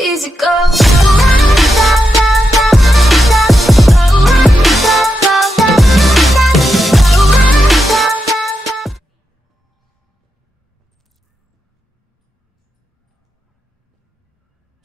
easy go.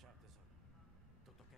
Ciao tesoro, tutto ok?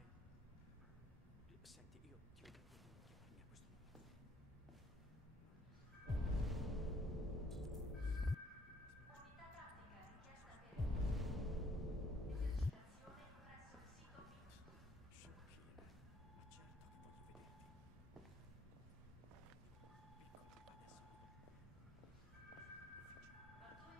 Senti,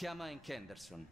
Chiama Hank Henderson.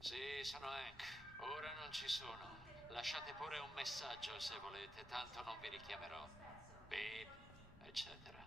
Sì, sono Hank. Ora non ci sono. Lasciate pure un messaggio se volete, tanto non vi richiamerò. Beep, eccetera.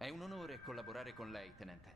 È un onore collaborare con lei, tenente.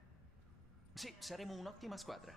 Sì, saremo un'ottima squadra.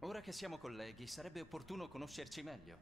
Ora che siamo colleghi, sarebbe opportuno conoscerci meglio.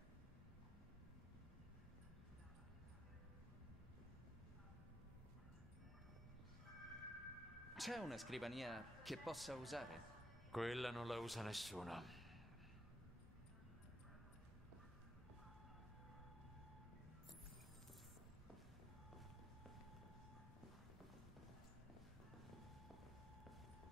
C'è una scrivania che possa usare? Quella non la usa nessuno.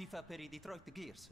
Tifa per i Detroit Gears.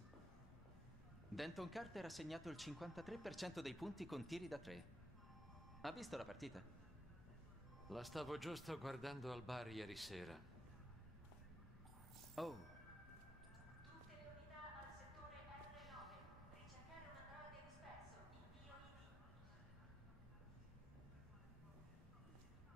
Denton Carter ha segnato il 53% dei punti con tiri da tre. Ha visto la partita? La stavo giusto guardando al bar ieri sera. Oh,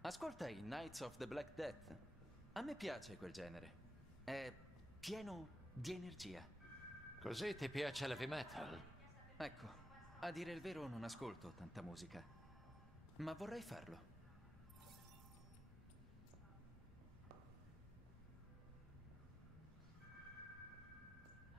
ascolta i Knights of the Black Death. A me piace quel genere. È pieno di energia. Così ti piace l'heavy metal? Ecco, a dire il vero non ascolto tanta musica, ma vorrei farlo.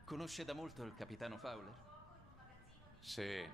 Conosce da molto il capitano Fowler? Sì,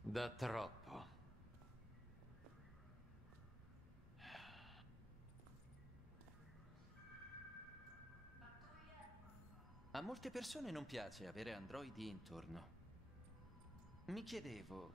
da troppo. A molte persone non piace avere androidi intorno. Mi chiedevo,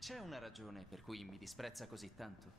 c'è una ragione per cui mi disprezza così tanto?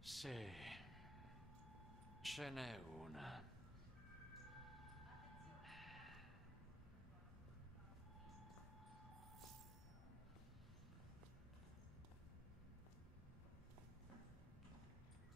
Sì, ce n'è una.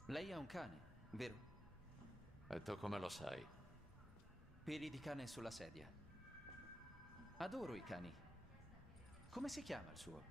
Lei ha un cane, vero? E tu come lo sai? Peli di cane sulla sedia. Adoro i cani. Come si chiama il suo?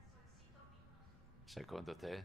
Secondo te?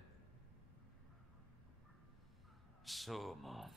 Sumo.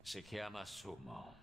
Si chiama Sumo.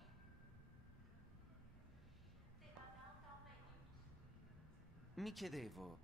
Mi chiedevo,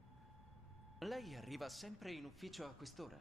lei arriva sempre in ufficio a quest'ora?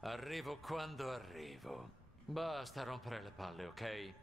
Arrivo quando arrivo. Basta rompere le palle, ok?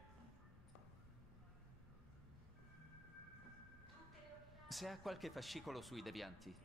Se ha qualche fascicolo sui devianti,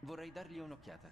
vorrei dargli un'occhiata.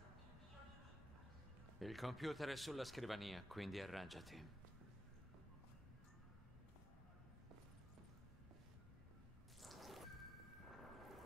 Il computer è sulla scrivania, quindi arrangiati.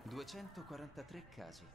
...243 casi.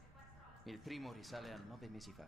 Il primo risale a nove mesi fa.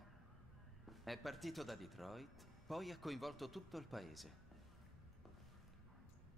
È partito da Detroit, poi ha coinvolto tutto il paese.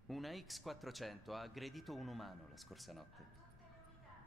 Una X400 ha aggredito un umano la scorsa notte.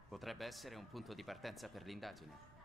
Potrebbe essere un punto di partenza per l'indagine.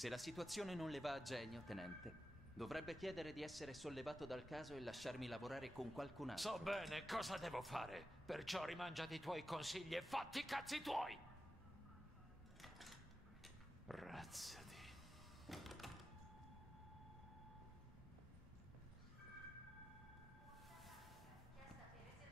Se la situazione non le va a genio, tenente, dovrebbe chiedere di essere sollevato dal caso e lasciarmi lavorare con qualcun altro. So bene cosa devo fare, perciò rimangiati i tuoi consigli e fatti i cazzi tuoi! Razza di...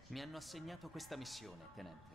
Mi hanno assegnato questa missione, tenente.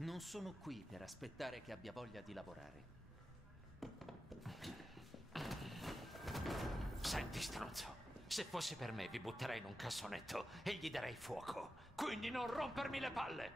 Non sono qui per aspettare che abbia voglia di lavorare. Senti, stronzo, se fosse per me vi butterei in un cassonetto e gli darei fuoco. Quindi non rompermi le palle!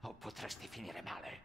O potresti finire male.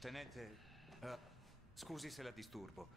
Tenente, eh, scusi se la disturbo.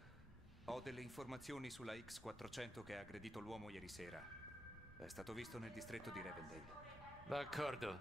Ho delle informazioni sulla X400 che ha aggredito l'uomo ieri sera. È stato visto nel distretto di Revendale. D'accordo,